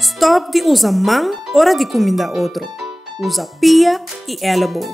Stop de usar mão, hora de comida outro. Usa pia e elleboog.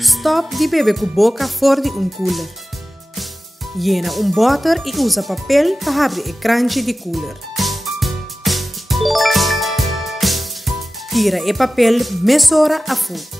Stop de beber com boca fora de um cooler. Llena um butter e usa papel para abrir o crunch de cooler. Tira o papel mesora a fogo.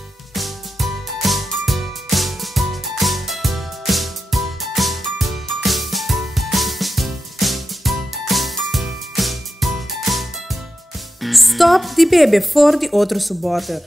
Stop de beber fora de outro suboter.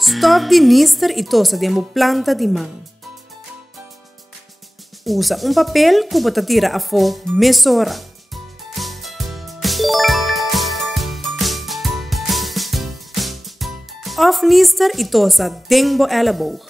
Stop de nister e tosa de uma planta de mão. Usa um papel que você tira a fogo mesora. Off nister e tosa dengbo elleboog.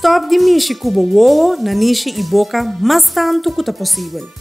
Stop de mexer cubo ovo na niche e boca mais tanto quanto possível.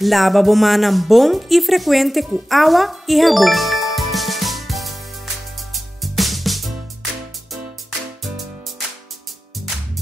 Lava a mana bom e frequente com água e sabão.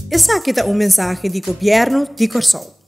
Essa aqui é uma mensagem do governo de Corsol.